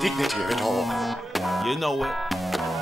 dignity of it all. You know it.